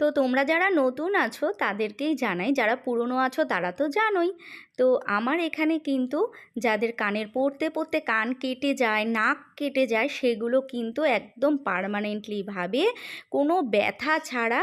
তো তোমরা যারা নতুন আছো, তাদেরকেই জানাই, যারা পুরনো আছো, তারা তো জানোই। তো আমার এখানে কিন্তু যাদের কানের পড়তে পড়তে কান কেটে যায়, নাক কেটে যায়, সেগুলো কিন্তু একদম পারমানেন্টলিভাবে কোনো ব্যথা ছাড়া,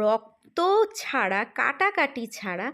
রক্ত ছাড়া, কাটাকাটি ছাড়া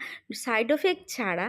সাইড এফেক্ট ছাড়া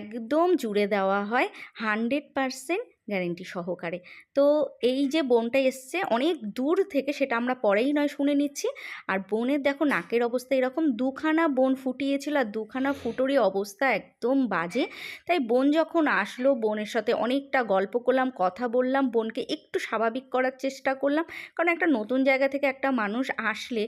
একদম জুড়ে দেওয়া হয় হান্ড্রেড পারসেন্ট গ্যারেন্টি সহকারে। তো এই যে বোনটা এসছে, অনেক দূর থেকে সেটা আমরা পরেই নয় শুনে নিচ্ছি। আর বোনের দেখো নাকের অবস্থা এরকম, দুখানা বোন ফুটিয়েছিল আর দুখানা ফুটোরই অবস্থা একদম বাজে। তাই বোন যখন আসলো, বোনের সাথে অনেকটা গল্প করলাম, কথা বললাম, বোনকে একটু স্বাভাবিক করার চেষ্টা করলাম। কারণ একটা নতুন জায়গা থেকে একটা মানুষ আসলে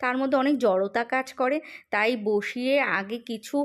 তার মধ্যে অনেক জড়তা কাজ করে। তাই বসিয়ে আগে কিছু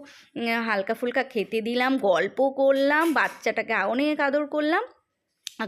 হালকা ফুলকা খেতে দিলাম, গল্প করলাম, বাচ্চাটাকে অনেক আদর করলাম।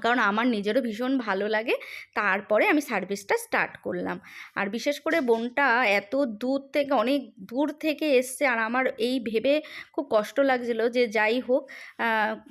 কারণ আমার নিজেরও ভীষণ ভালো লাগে। তারপরে আমি সার্ভিসটা স্টার্ট করলাম। আর বিশেষ করে বোনটা এত দূর থেকে, অনেক দূর থেকে এসছে। আর আমার এই ভেবে খুব কষ্ট লাগছিল যে যাই হোক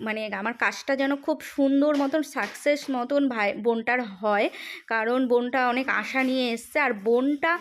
মানে আমার কাজটা যেন খুব সুন্দর মতন সাকসেস মতন ভাই, বোনটার হয়। কারণ বোনটা অনেক আশা নিয়ে এসছে। আর বোনটা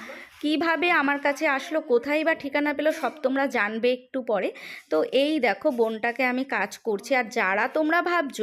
কীভাবে আমার কাছে আসলো, কোথায় বা ঠিকানা পেল, সব তোমরা জানবে একটু পরে। তো এই দেখো বোনটাকে আমি কাজ করছি। আর যারা তোমরা ভাবছ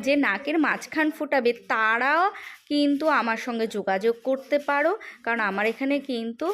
যে নাকের মাঝখান ফুটাবে, তারাও কিন্তু আমার সঙ্গে যোগাযোগ করতে পারো। কারণ আমার এখানে কিন্তু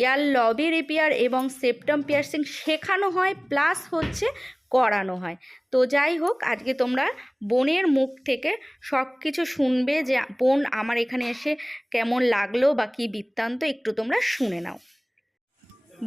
ইয়ার লবি রিপেয়ার এবং সেপ্টাম পিয়ার্সিং শেখানো হয় প্লাস হচ্ছে করানো হয়। তো যাই হোক, আজকে তোমরা বোনের মুখ থেকে সব কিছু শুনবে যে, বোন আমার এখানে এসে কেমন লাগল বা কী বৃত্তান্ত একটু তোমরা শুনে নাও।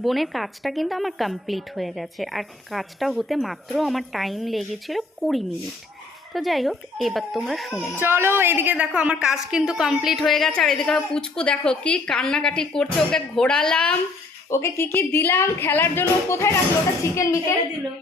বোনের কাজটা কিন্তু আমার কমপ্লিট হয়ে গেছে। আর কাজটা হতে মাত্র আমার টাইম লেগেছিল কুড়ি মিনিট। তো যাই হোক এবার তোমরা শুনে চলো এদিকে দেখো আমার কাজ কিন্তু কমপ্লিট হয়ে গেছে আর এদিকে পুচকু দেখো কি কান্নাকাটি করছে ওকে ঘোরালাম ওকে কি কি দিলাম খেলার জন্য কোথায় রাখল? ওটা চিকেন মিকেন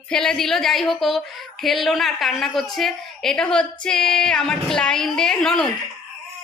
ফেলে দিল। যাই হোক ও খেললো না আর কান্না করছে। এটা হচ্ছে আমার ক্লায়েন্টের ননদ।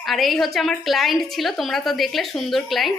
আর এই হচ্ছে আমার ক্লায়েন্ট ছিল তোমরা তো দেখলে সুন্দর ক্লায়েন্ট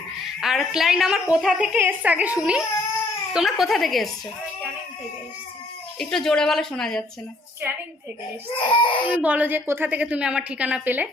আর ক্লায়েন্ট আমার কোথা থেকে এসছে আগে শুনি? তোমরা কোথা থেকে এসছো? ক্যানিং থেকে এসেছি। একটু জোরে বলে শোনা যাচ্ছে না। ক্যানিং থেকে এসেছি। তুমি বলো যে কোথা থেকে তুমি আমার ঠিকানা পেলে?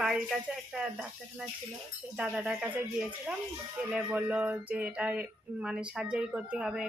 বাড়ির কাছে একটা ডাক্তারখানা ছিল সেই দাদাটার কাছে গিয়েছিলাম। গেলে বলল যে এটা মানে সার্জারি করতে হবে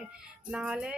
না হলে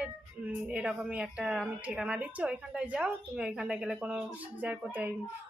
এরকমই একটা আমি ঠিকানা দিচ্ছি ওইখানটায় যাও তুমি ওইখানটায় গেলে কোনো সার্জারি করতে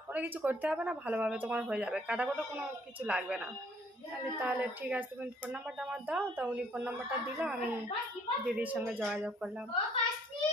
কোনো কিছু করতে হবে না ভালোভাবে তোমার হয়ে যাবে। কাটাকুটো কোনো কিছু লাগবে না। তাহলে তাহলে ঠিক আছে তুমি ফোন নাম্বারটা আমার দাও তা উনি ফোন নাম্বারটা দিল আমি দিদির সঙ্গে যোগাযোগ করলাম।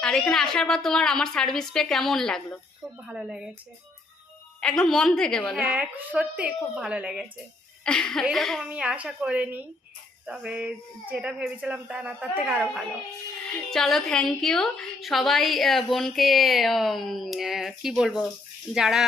আর এখানে আসার পর তোমার আমার সার্ভিস পেয়ে কেমন লাগল? খুব ভালো লেগেছে। একদম মন থেকে বলো। হ্যাঁ সত্যি খুব ভালো লেগেছে। এইরকম আমি আশা করিনি তবে যেটা ভেবেছিলাম তা না তার থেকে আরও ভালো। চলো থ্যাংক ইউ সবাই বোনকে কি বলব যারা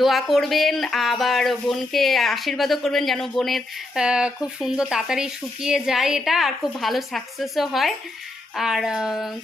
দোয়া করবেন আবার বোনকে আশীর্বাদও করবেন যেন বোনের খুব সুন্দর তাড়াতাড়ি শুকিয়ে যায় এটা আর খুব ভালো সাকসেসও হয়। আর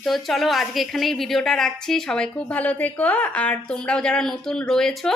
তো চলো আজকে এখানেই ভিডিওটা রাখছি। সবাই খুব ভালো থেকো। আর তোমরাও যারা নতুন রয়েছো,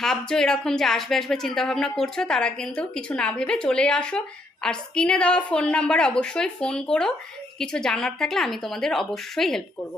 ভাবছ এরকম যে আসবে আসবে চিন্তাভাবনা করছ, তারা কিন্তু কিছু না ভেবে চলে আসো। আর স্ক্রিনে দেওয়া ফোন নাম্বারে অবশ্যই ফোন করো। কিছু জানার থাকলে আমি তোমাদের অবশ্যই হেল্প করব।